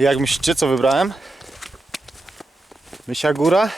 Jak myślicie, co wybrałem? Mysia Góra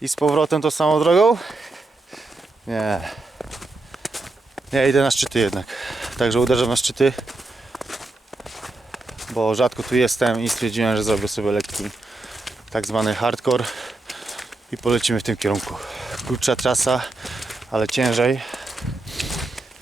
i z powrotem tą samą drogą? Nie. Nie, idę na szczyty jednak. Także uderzam na szczyty, bo rzadko tu jestem i stwierdziłem, że zrobię sobie lekki tak zwany hardcore i polecimy w tym kierunku. Krótsza trasa, ale ciężej.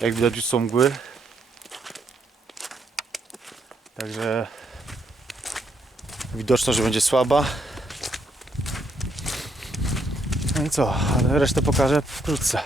Jak widać już są mgły. Także widoczność będzie słaba. No i co, ale resztę pokażę wkrótce.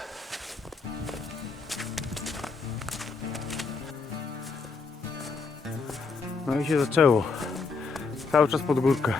No i się zaczęło. Cały czas pod górkę.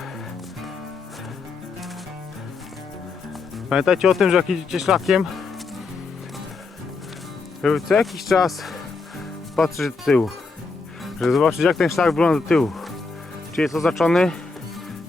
Pamiętajcie o tym, że jak idziecie szlakiem, żeby co jakiś czas patrzeć do tyłu. Żeby zobaczyć jak ten szlak wygląda do tyłu. Czy jest oznaczony,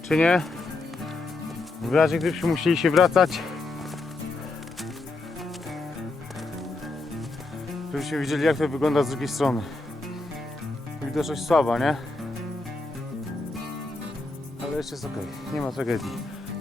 czy nie. W razie gdybyśmy musieli się wracać. Żebyśmy widzieli jak to wygląda z drugiej strony. Widoczność słaba, nie? Ale jeszcze jest ok, nie ma tragedii.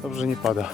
Dobrze, nie pada.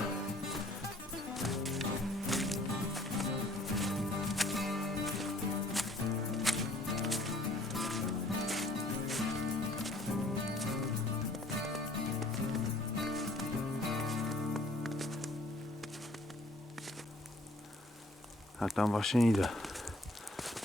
Tam właśnie idę.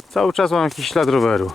Cały czas mam jakiś ślad roweru.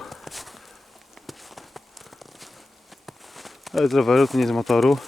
Ale z roweru, to nie z motoru.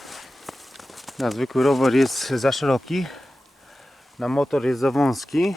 Na zwykły rower jest za szeroki. Na motor jest za wąski.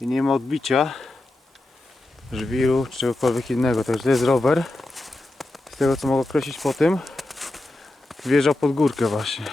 I nie ma odbicia żwiru czy czegokolwiek innego. Także to jest rower. Z tego co mogę określić po tym, wjeżdżał pod górkę właśnie.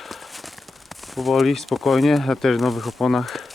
Powoli, spokojnie, na też nowych oponach.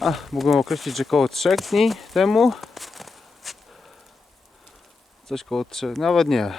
A, mogłem określić, że koło 3 dni temu. Coś koło 3, nawet nie.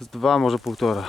Z dwa, może półtora.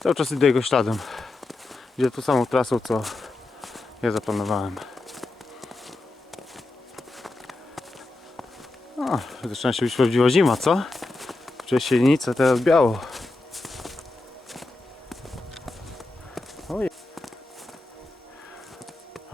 Cały czas idę jego śladem. Idę tą samą trasą co ja zaplanowałem. O, zaczyna się być prawdziwa zima, co? wcześniej nic, a teraz biało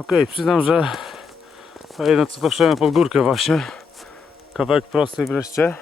Okej, przyznam, że to jedno co to wszedłem pod górkę właśnie. Kawałek prosty wreszcie.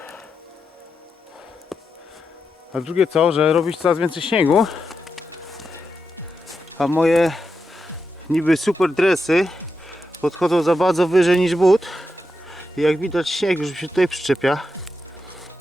A drugie co, że robić coraz więcej śniegu. A moje niby super dresy podchodzą za bardzo wyżej niż but. I jak widać śnieg już się tutaj przyczepia.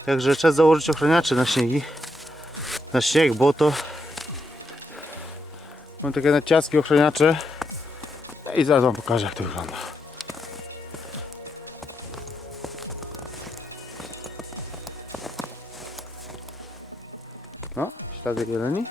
Także trzeba założyć ochraniacze na śniegi. Na śnieg, bo to mam takie naciaski ochraniacze. No i zaraz wam pokażę jak to wygląda. No, ślady jeleni.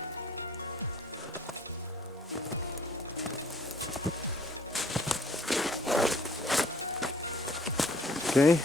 Okej.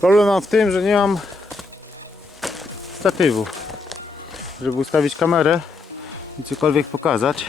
Problem mam w tym, że nie mam statywu, żeby ustawić kamerę i cokolwiek pokazać.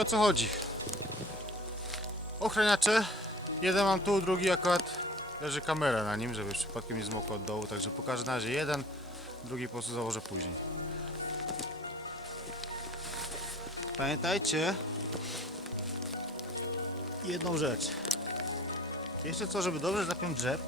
O co chodzi? Ochraniacze. Jeden mam tu, drugi akurat leży kamera na nim, żeby przypadkiem nie zmokło od dołu, także pokażę na razie jeden, drugi po prostu założę później. Pamiętajcie jedną rzecz. Jeszcze co, żeby dobrze zapiąć drzep,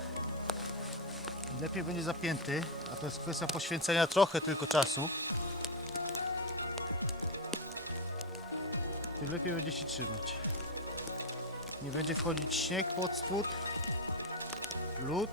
lepiej będzie zapięty, a to jest kwestia poświęcenia trochę tylko czasu. Tym lepiej będzie się trzymać. Nie będzie wchodzić śnieg pod spód, lód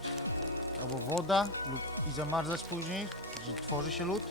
albo woda lub i zamarzać później, że tworzy się lód.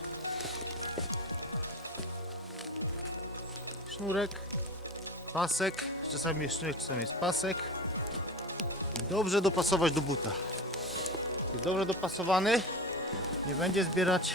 Sznurek, pasek, czasami jest sznurek, czasami jest pasek. Dobrze dopasować do buta. Jest dobrze dopasowany, nie będzie zbierać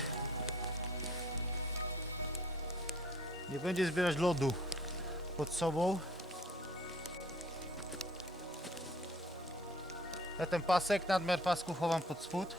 nie będzie zbierać lodu pod sobą. Ja ten pasek, nadmiar pasków chowam pod spód.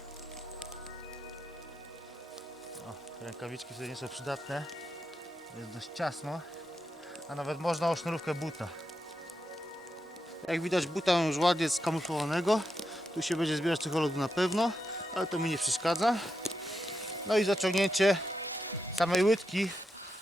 O, rękawiczki wtedy nie są przydatne. Jest dość ciasno. A nawet można o sznurówkę buta. Jak widać buta już ładnie skamuflowanego. Tu się będzie zbierać trochę lodu na pewno, ale to mi nie przeszkadza. No i zaciągnięcie samej łydki,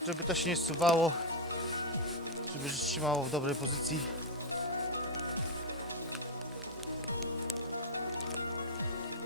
żeby to się nie zsuwało, żeby się trzymało w dobrej pozycji.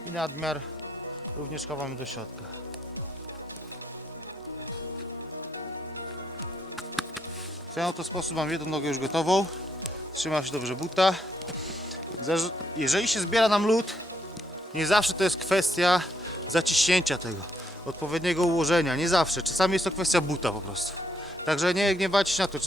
I nadmiar również chowamy do środka. W ten oto sposób mam jedną nogę już gotową. Trzyma się dobrze buta. Jeżeli się zbiera nam lód, nie zawsze to jest kwestia zaciśnięcia tego, odpowiedniego ułożenia. Nie zawsze. Czasami jest to kwestia buta po prostu. Także nie gniewajcie się na to.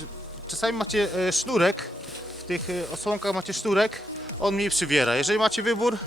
Czasami macie e, sznurek, w tych e, osłonkach macie sznurek, on mniej przybiera. Jeżeli macie wybór,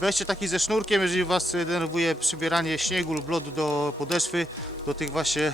weźcie taki ze sznurkiem, jeżeli Was e, denerwuje przybieranie śniegu lub lodu do podeszwy, do tych właśnie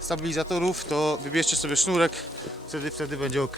stabilizatorów, to wybierzcie sobie sznurek, wtedy, wtedy będzie ok.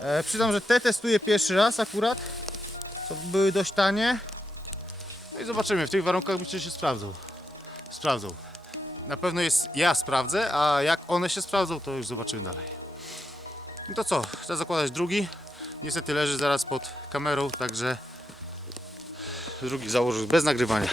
E, przydam, że te testuję pierwszy raz akurat, co były dość tanie. No i zobaczymy, w tych warunkach myślę, że się sprawdzą. Sprawdzą. Na pewno jest, ja sprawdzę, a jak one się sprawdzą, to już zobaczymy dalej. No to co, chcę zakładać drugi. Niestety leży zaraz pod kamerą, także drugi założył bez nagrywania.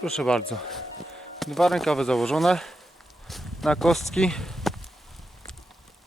Proszę bardzo. Dwa rękawy założone na kostki.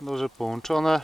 Dobrze połączone.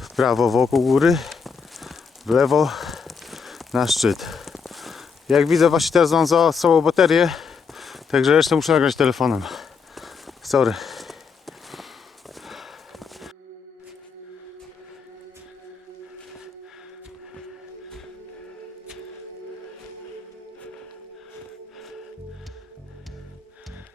W prawo wokół góry, w lewo na szczyt. Jak widzę właśnie teraz mam za sobą baterię, także resztę muszę nagrać telefonem. Sorry.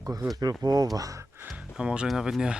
Spoko, to dopiero połowa. A może i nawet nie.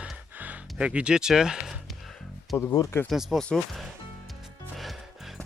Jak idziecie pod górkę w ten sposób,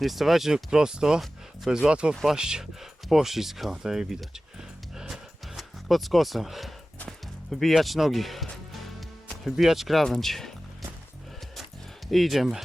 nie stawiajcie nóg prosto, bo jest łatwo wpaść w poślizg, o, tak jak widać. Pod skosem. Wybijać nogi. Wybijać krawędź. I idziemy.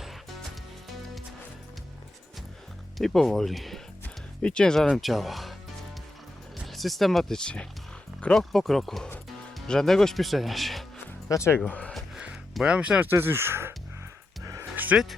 I powoli. I ciężarem ciała. Systematycznie. Krok po kroku. Żadnego śpieszenia się. Dlaczego? Bo ja myślałem, że to jest już szczyt,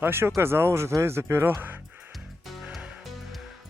a się okazało, że to jest dopiero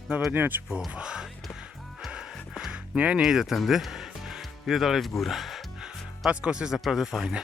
nawet nie wiem czy połowa. Nie, nie idę tędy. Idę dalej w górę. A skos jest naprawdę fajny.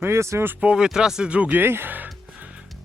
No i jestem już w połowie trasy drugiej.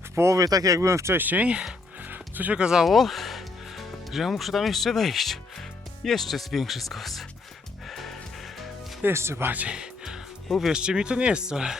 W połowie tak jak byłem wcześniej. Co się okazało? Że ja muszę tam jeszcze wejść. Jeszcze jest większy skos. Jeszcze bardziej. Uwierzcie mi, to nie jest wcale,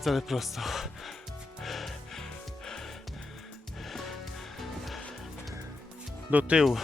wcale prosto. Do tyłu.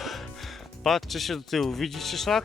Patrzcie się do tyłu. Widzicie szlak?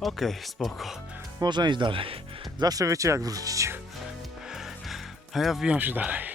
Okej, spoko. Można iść dalej. Zawsze wiecie jak wrócić. A ja wbijam się dalej.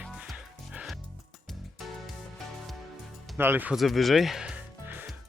Dalej wchodzę wyżej.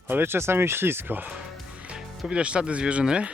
Ale czasami ślisko. Tu widać ślady zwierzyny.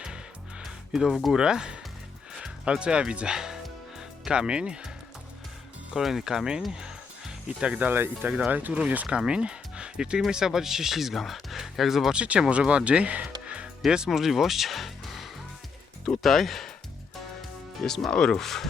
Idą w górę. Ale co ja widzę? Kamień. Kolejny kamień. I tak dalej, i tak dalej. Tu również kamień. I w tych miejscach bardziej się ślizgam. Jak zobaczycie może bardziej, jest możliwość tutaj jest mały rów.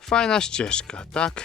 Fajna ścieżka, tak?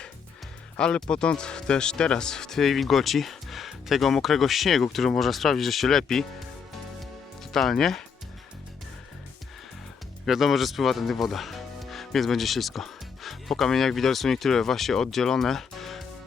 Ale potąd też teraz w tej wilgoci tego mokrego śniegu, który można sprawdzić, że się lepi totalnie. Wiadomo, że spływa tędy woda, więc będzie ślisko. Po kamieniach widać są niektóre właśnie oddzielone,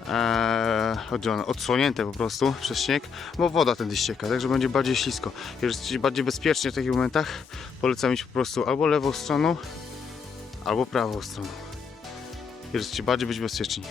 e, oddzielone, odsłonięte po prostu przez śnieg, bo woda tędy ścieka, także będzie bardziej ślisko. Jeżeli bardziej bezpiecznie w takich momentach, polecam iść po prostu albo lewą stroną, albo prawą stroną. Jeżeli bardziej być bezpieczni.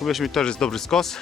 Uwierz mi to, jest dobry skos.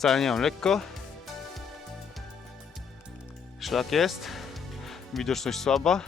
Wcale nie mam lekko. Szlak jest. Widoczność słaba.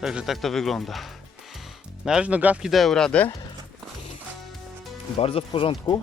Także tak to wygląda. Na razie nogawki dają radę. Bardzo w porządku.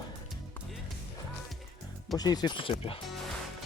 Bo się nic nie przyczepia.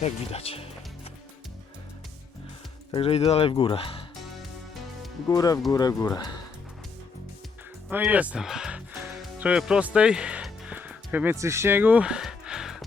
Jak widać. Także idę dalej w górę. W górę, w górę, w górę. No i jestem. Trochę prostej, trochę więcej śniegu.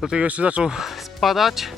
Do tego jeszcze zaczął spadać.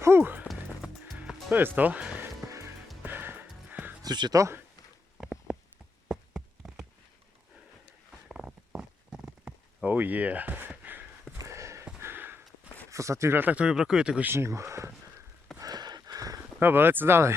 Huh. To jest to. Słyszycie to? Oh yeah. W ostatnich latach to mi brakuje tego śniegu. Dobra, lecę dalej.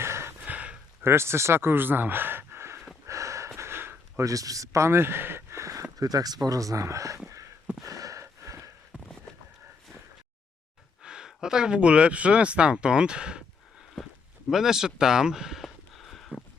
Resztę szlaku już znam. Choć jest przysypany, i tak sporo znam. A tak w ogóle przyszedłem stamtąd. Będę szedł tam.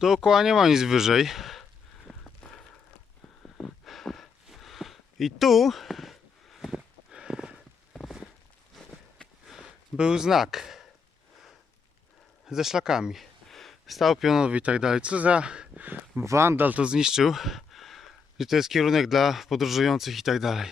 Dookoła nie ma nic wyżej. I tu był znak ze szlakami. Stał pionowy i tak dalej. Co za wandal to zniszczył, że to jest kierunek dla podróżujących i tak dalej.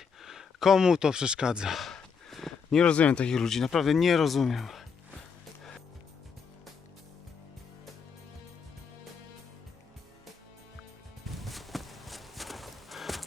Komu to przeszkadza? Nie rozumiem takich ludzi, naprawdę nie rozumiem.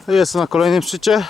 Jestem na kolejnym szczycie.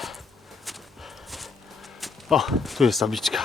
O, tu jest tabliczka.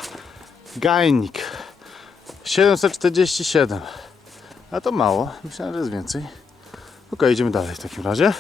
Gajnik 747. A to mało, myślałem, że jest więcej. Ok, idziemy dalej w takim razie.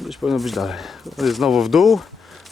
Gdzieś powinno być dalej. Znowu w dół,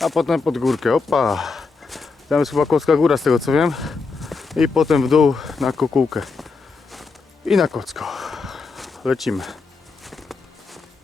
a potem pod górkę. Opa! Tam jest chyba Kocka Góra z tego co wiem. I potem w dół na Kukułkę. I na Kocko. Lecimy.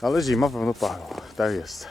Ale zima pewno parą. Tak jest.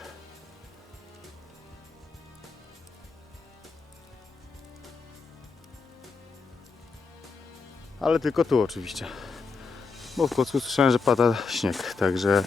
Ale tylko tu oczywiście. Bo w Kłodzku słyszałem, że pada śnieg, także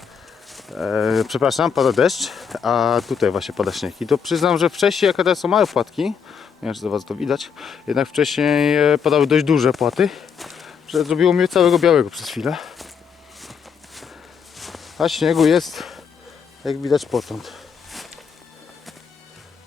e, przepraszam, pada deszcz, a tutaj właśnie pada śnieg. I to przyznam, że wcześniej, jak te są małe płatki, nie wiem czy do Was to widać, jednak wcześniej e, padały dość duże płaty, że zrobiło mnie całego białego przez chwilę. A śniegu jest, jak widać, potąd.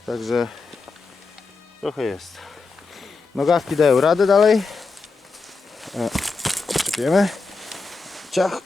Także trochę jest. Nogawki dają radę dalej. E, Czepiemy. Ciach.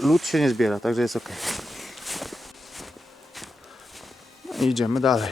Lód się nie zbiera, także jest ok. No idziemy dalej.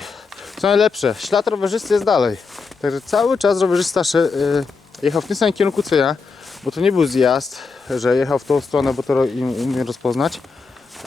Co najlepsze, ślad rowerzysty jest dalej. Także cały czas rowerzysta y, jechał w tym samym kierunku co ja, bo to nie był zjazd, że jechał w tą stronę, bo to umiem rozpoznać.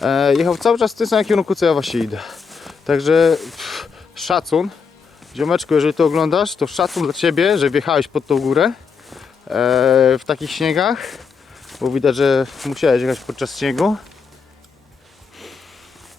E, jechał cały czas w tym samym kierunku co ja właśnie idę. Także pff, szacun. Ziomeczku, jeżeli to oglądasz, to szacun dla Ciebie, że wjechałeś pod tą górę e, w takich śniegach, bo widać, że musiałeś jechać podczas śniegu.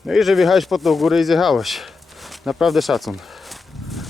No i że wjechałeś pod tą górę i zjechałeś. Naprawdę szacun.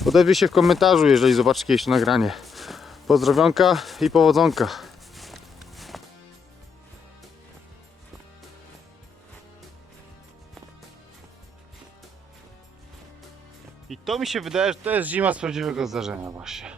Odezwij się w komentarzu, jeżeli zobaczysz kiedyś to nagranie. Pozdrowionka i powodzonka. I to mi się wydaje, że to jest zima z prawdziwego zdarzenia właśnie.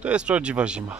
To jest prawdziwa zima.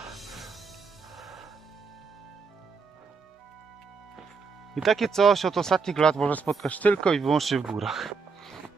I takie coś od ostatnich lat można spotkać tylko i wyłącznie w górach.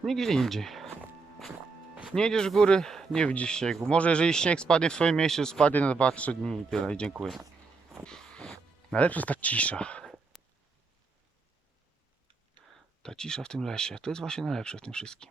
Nigdzie indziej. Nie idziesz w góry, nie widzisz śniegu. Może jeżeli śnieg spadnie w swoim miejscu, spadnie na 2-3 dni i tyle. I dziękuję. Najlepsza jest ta cisza. Ta cisza w tym lesie. To jest właśnie najlepsze w tym wszystkim.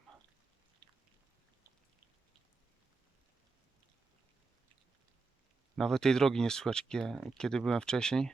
Nawet tej drogi nie słychać, kie- kiedy byłem wcześniej.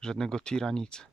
Żadnego tira, nic.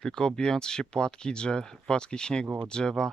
Tylko obijające się płatki drzew, płatki śniegu od drzewa,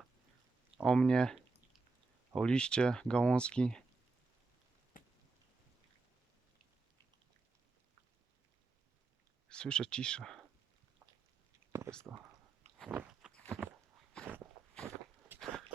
o mnie, o liście, gałązki. Słyszę ciszę. Jest to.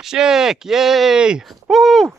Śnieg! Jej! Woo!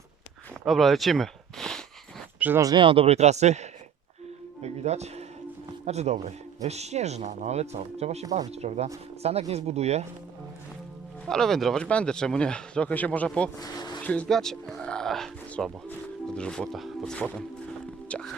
Dobra, lecimy. Przyznam, że nie mam dobrej trasy. Jak widać. Znaczy dobrej. Jest śnieżna, no ale co? Trzeba się bawić, prawda? Sanek nie zbuduje. Ale wędrować będę, czemu nie? Trochę się może poślizgać. Słabo. Za dużo błota pod spodem. Ciach.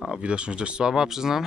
O, widoczność dość słaba, przyznam.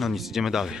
No nic, idziemy dalej.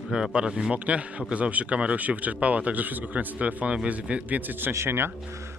Trochę aparat mi moknie. Okazało się, że kamera już się wyczerpała, także wszystko kręcę telefonem, jest więcej trzęsienia.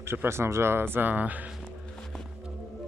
Przepraszam za, za,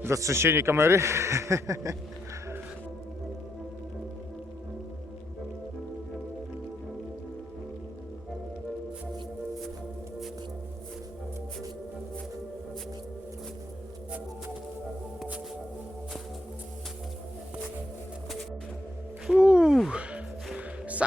za trzęsienie kamery.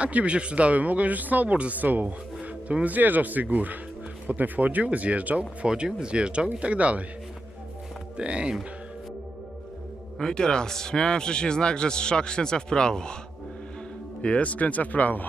sanki by się przydały, mogłem wziąć snowboard ze sobą. To bym zjeżdżał z tych gór. Potem wchodził, zjeżdżał, wchodził, zjeżdżał i tak dalej. Damn. No i teraz, miałem wcześniej znak, że szlak skręca w prawo. Jest, skręca w prawo.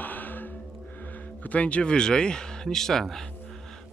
Tylko idzie wyżej niż ten.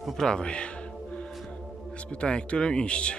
Po prawej. Jest pytanie, którym iść?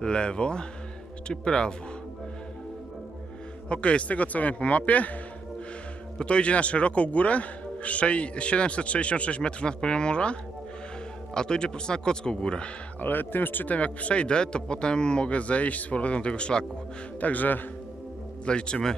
Lewo czy prawo? Ok, z tego co wiem po mapie, to to idzie na szeroką górę, szej- 766 metrów nad poziomem morza, a to idzie po prostu na Kocką Górę. Ale tym szczytem jak przejdę, to potem mogę zejść z powrotem tego szlaku. Także zaliczymy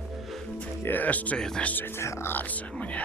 jeszcze jeden szczyt. A czemu nie?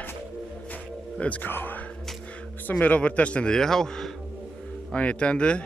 Let's go. W sumie rower też tędy jechał, a nie tędy.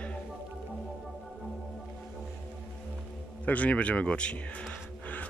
Także nie będziemy gorsi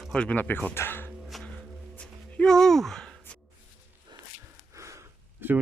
choćby na piechotę. Juhu!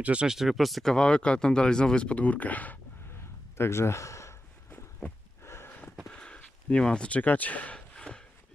Zaczyna się trochę prosty kawałek, ale tam dalej znowu jest pod górkę. Także nie ma co czekać.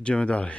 Idziemy dalej.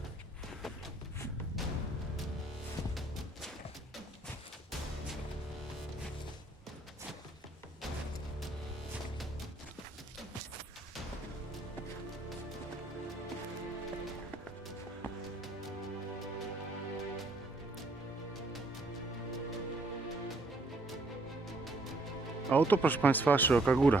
A oto proszę Państwa szeroka góra.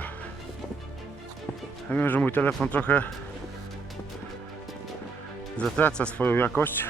Ja wiem, że mój telefon trochę zatraca swoją jakość,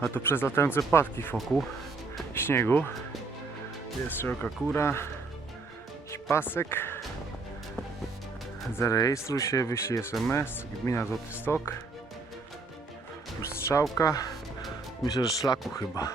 a to przez latające płatki wokół śniegu. Jest szeroka góra, jakiś pasek. Zarejestruj się, wyślij SMS, gmina Złoty Stok. Już strzałka. Myślę, że szlaku chyba.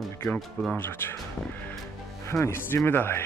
W kierunku podążać. No nic, idziemy dalej.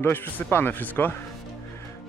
Dość przysypane wszystko.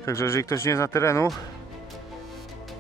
Także jeżeli ktoś nie zna terenu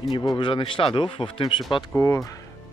i nie byłoby żadnych śladów, bo w tym przypadku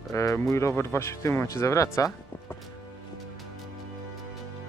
e, mój rower właśnie w tym momencie zawraca.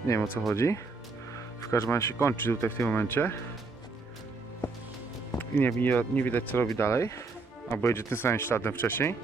Nie wiem o co chodzi. W każdym razie się kończy tutaj w tym momencie. I nie, nie, nie widać co robi dalej. Albo jedzie tym samym śladem wcześniej.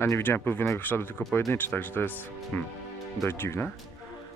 A nie widziałem podwójnego śladu, tylko pojedynczy, także to jest hmm, dość dziwne.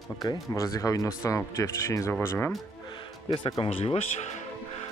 Ok, może zjechał inną stroną, gdzie wcześniej nie zauważyłem. Jest taka możliwość.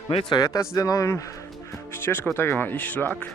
No i co, ja teraz idę nowym ścieżką, tak jak mam iść szlak,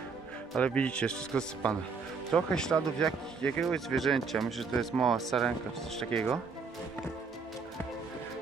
ale widzicie, jest wszystko zasypane. Trochę śladów jak, jakiegoś zwierzęcia, myślę, że to jest mała sarenka czy coś takiego.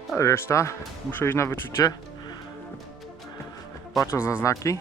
A reszta muszę iść na wyczucie, patrząc na znaki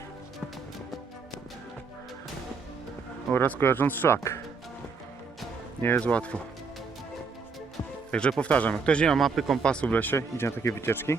oraz kojarząc szlak. Nie jest łatwo. Także powtarzam, jak ktoś nie ma mapy kompasu w lesie, idzie na takie wycieczki,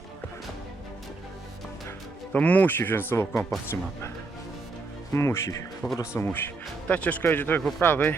to musi wziąć z sobą kompas czy mapę. Musi, po prostu musi. Ta ścieżka jedzie trochę po prawej,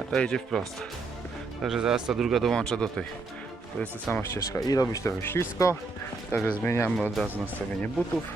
a ta jedzie wprost. Także zaraz ta druga dołącza do tej. To jest ta sama ścieżka. I robić trochę ślisko, także zmieniamy od razu nastawienie butów.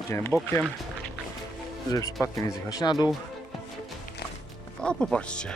Idziemy bokiem, żeby przypadkiem nie zjechać na dół. O, popatrzcie.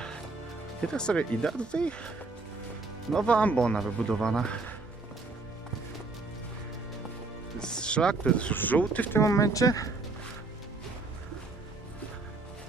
I tak sobie idę tej Nowa ambona wybudowana. Szlak, to jest żółty w tym momencie.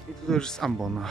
I tu już jest ambona.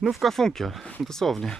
Nówka funkiel, dosłownie.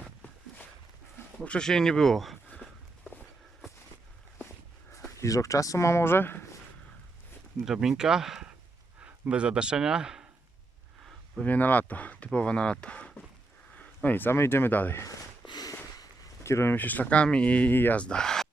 Bo wcześniej nie było. Jakiś rok czasu ma może. Drabinka. Bez zadaszenia. Pewnie na lato, typowa na lato. No nic, a my idziemy dalej. Kierujemy się szlakami i jazda.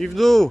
I w dół.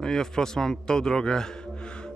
No i ja wprost mam tą drogę,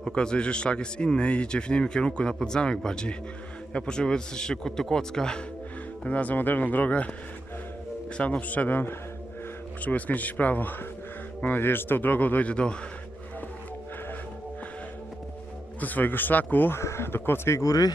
okazuje się, że szlak jest inny i idzie w innym kierunku, na podzamek bardziej. Ja potrzebuję dostać się do Kłodzka, znalazłem moderną drogę, sam tam przyszedłem, potrzebuję skręcić prawo. Mam nadzieję, że tą drogą dojdę do do swojego szlaku, do Kłodzkiej Góry.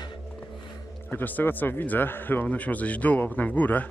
Chociaż z tego co widzę, chyba będę musiał zejść w dół, a potem w górę.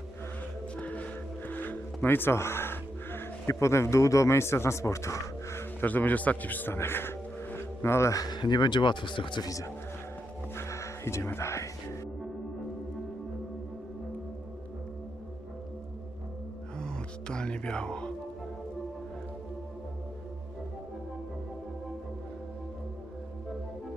No i co? I potem w dół do miejsca transportu. Też to będzie ostatni przystanek. No ale nie będzie łatwo z tego co widzę. Idziemy dalej. O, totalnie biało.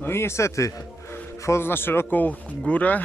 No i niestety, wchodząc na szeroką górę,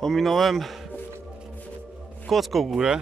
ominąłem Kłodzką górę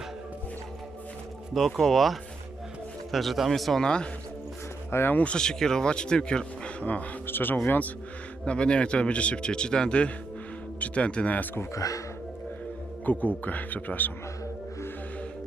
dookoła, także tam jest ona, a ja muszę się kierować w tym kierunku. Szczerze mówiąc, nawet nie wiem, które będzie szybciej, czy tędy, czy tędy na jaskółkę. Kukułkę, przepraszam.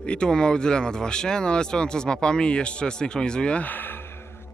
I tu mam mały dylemat właśnie, no ale sprawdzam to z mapami, jeszcze synchronizuję.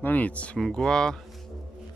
No nic, mgła,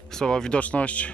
słaba widoczność.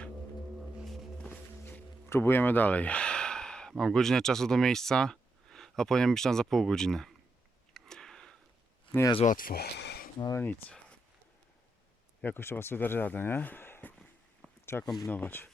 Próbujemy dalej. Mam godzinę czasu do miejsca, a powinien być tam za pół godziny. Nie jest łatwo, no ale nic. Jakoś trzeba sobie dać radę, nie? Trzeba kombinować.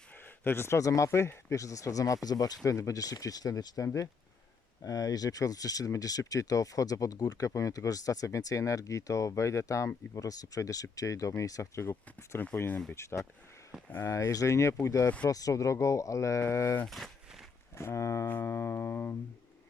Także sprawdzam mapy. Pierwsze co sprawdzam mapy, zobaczę, którędy będzie szybciej, czy tędy, czy tędy. E, Jeżeli przychodząc przez szczyt będzie szybciej, to wchodzę pod górkę, pomimo tego, że stacja więcej energii, to wejdę tam i po prostu przejdę szybciej do miejsca, którego, w którym powinienem być, tak? E, Jeżeli nie, pójdę prostszą drogą, ale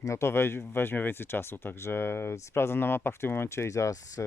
no to weź, weźmie więcej czasu, także sprawdzam na mapach w tym momencie i zaraz,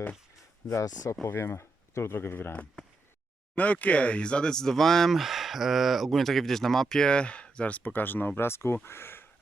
zaraz opowiem, którą drogę wybrałem. No okej, zadecydowałem. E, ogólnie tak jak widać na mapie, zaraz pokażę na obrazku.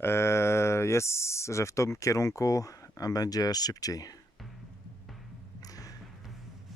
E, jest, że w tym kierunku będzie szybciej.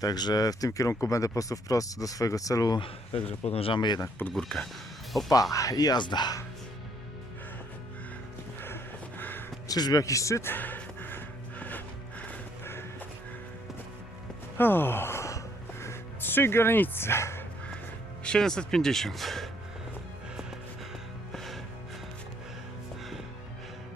Także w tym kierunku będę po prostu wprost do swojego celu, także podążamy jednak pod górkę. Opa, i jazda. Czyżby jakiś szczyt? O, trzy granice. 750.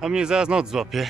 A mnie zaraz noc złapie.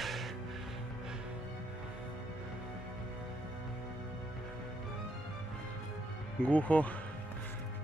Głucho,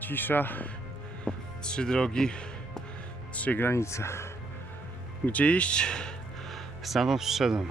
cisza, trzy drogi, trzy granice. Gdzie iść? Stamtąd przyszedłem.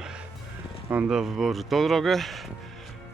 Mam do wyboru tą drogę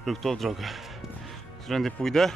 lub tą drogę. Którędy pójdę?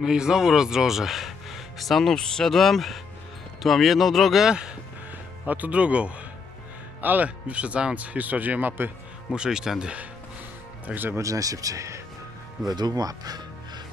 No i znowu rozdroże. Stamtąd przyszedłem, tu mam jedną drogę, a tu drugą. Ale wyprzedzając, już sprawdziłem mapy, muszę iść tędy. Także będzie najszybciej. Według map.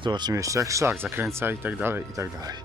Zobaczymy jeszcze jak szlak zakręca i tak dalej, i tak dalej.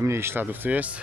Mniej śladów tu jest.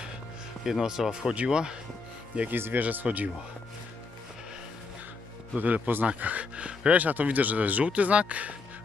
Jedna osoba wchodziła, jakieś zwierzę schodziło. To tyle po znakach. Wiesz, a to widzę, że to jest żółty znak,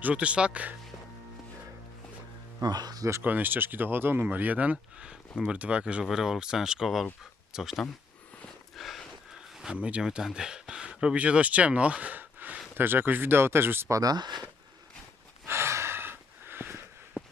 żółty szlak. O, tu też kolejne ścieżki dochodzą. Numer jeden, numer dwa jakaś rowerowa lub szkoła lub coś tam. A my idziemy tędy. Robi się dość ciemno, także jakoś wideo też już spada.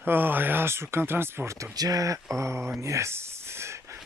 O, ja szukam transportu. Gdzie on jest?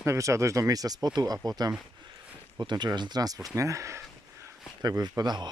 Najpierw trzeba dojść do miejsca spotu, a potem, potem czekać na transport, nie? Tak by wypadało.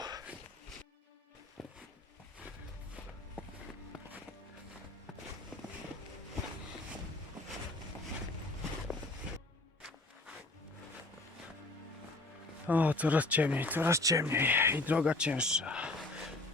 O, coraz ciemniej, coraz ciemniej i droga cięższa.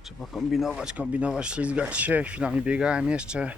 Trzeba kombinować, kombinować, ślizgać się. Chwilami biegałem jeszcze.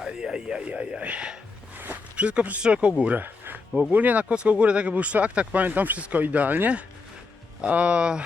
Ajajajajaj. Wszystko przez szeroką górę. Bo ogólnie na Kocką Górę tak jak był szlak, tak pamiętam wszystko idealnie. A,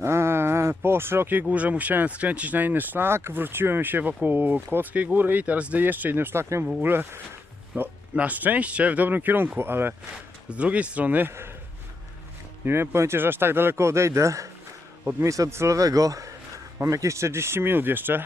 a po szerokiej górze musiałem skręcić na inny szlak. Wróciłem się wokół Kłodzkiej Góry i teraz idę jeszcze innym szlakiem w ogóle. No, na szczęście w dobrym kierunku, ale z drugiej strony nie miałem pojęcia, że aż tak daleko odejdę od miejsca docelowego. Mam jakieś 40 minut jeszcze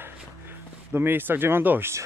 do miejsca, gdzie mam dojść.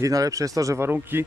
I najlepsze jest to, że warunki,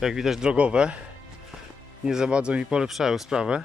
jak widać drogowe, nie za bardzo mi polepszają sprawę.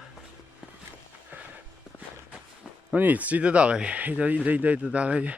No nic, idę dalej. Idę, idę, idę, idę dalej.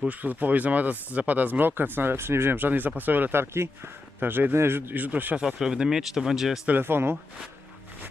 Bo już powoli zapada, zapada zmrok, a co najlepsze nie wziąłem żadnej zapasowej latarki. Także jedyne źród- źródło światła, które będę mieć, to będzie z telefonu.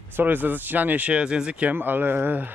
Sorry za zacinanie się z językiem, ale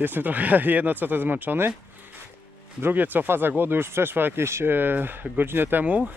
jestem trochę jedno co to zmęczony. Drugie co faza głodu już przeszła jakieś e, godzinę temu.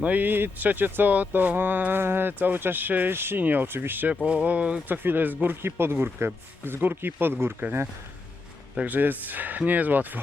No i trzecie co to e, cały czas się sinie oczywiście, bo co chwilę z górki pod górkę, z górki pod górkę, nie? Także jest, nie jest łatwo.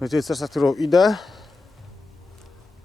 No i to jest trasa, którą idę.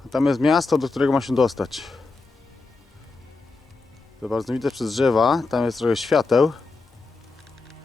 A tam jest miasto, do którego ma się dostać. To bardzo widać przez drzewa. Tam jest trochę świateł.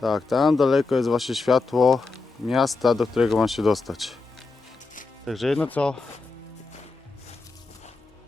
Tak, tam daleko jest właśnie światło miasta, do którego ma się dostać. Także jedno co.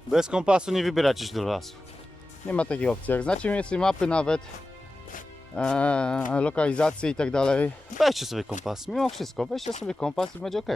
Bez kompasu nie wybieracie się do lasu. Nie ma takiej opcji. Jak znacie więcej mapy nawet, e, lokalizacje i tak dalej, weźcie sobie kompas. Mimo wszystko, weźcie sobie kompas i będzie ok.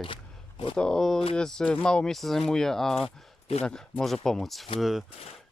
Bo to jest e, mało miejsca zajmuje, a jednak może pomóc. W,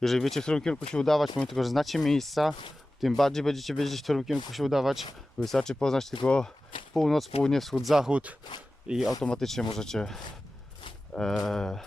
jeżeli wiecie, w którym kierunku się udawać, pomimo tego, że znacie miejsca, tym bardziej będziecie wiedzieć, w którym kierunku się udawać. Wystarczy poznać tylko północ, południe, wschód, zachód i automatycznie możecie e,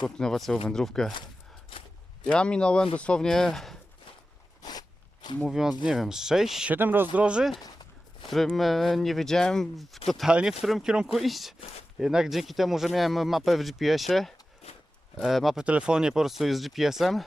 kontynuować swoją wędrówkę. Ja minąłem dosłownie, mówiąc, nie wiem, 6-7 rozdroży, w którym e, nie wiedziałem totalnie, w którym kierunku iść. Jednak dzięki temu, że miałem mapę w GPS-ie, e, mapę w telefonie po prostu z GPS-em,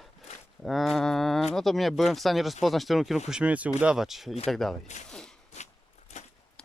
no to mnie byłem w stanie rozpoznać, w którym kierunku się mniej więcej udawać i tak dalej.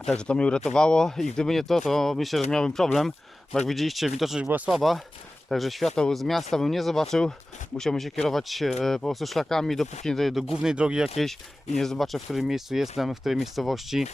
Także to mnie uratowało i gdyby nie to, to myślę, że miałbym problem, bo jak widzieliście widoczność była słaba, także świateł z miasta bym nie zobaczył, musiałbym się kierować e, po prostu szlakami, dopóki nie dojedę do głównej drogi jakiejś i nie zobaczę w którym miejscu jestem, w której miejscowości.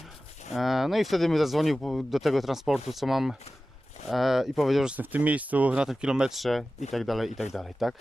E, No i wtedy mi zadzwonił do tego transportu, co mam e, i powiedział, że jestem w tym miejscu, na tym kilometrze i tak dalej, i tak dalej, tak?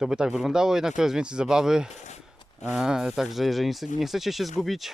To by tak wyglądało, jednak to jest więcej zabawy. E, Także jeżeli nie chce- nie chcecie się zgubić,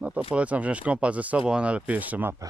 no to polecam wziąć kompas ze sobą, a najlepiej jeszcze mapę.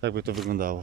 Tak by to wyglądało.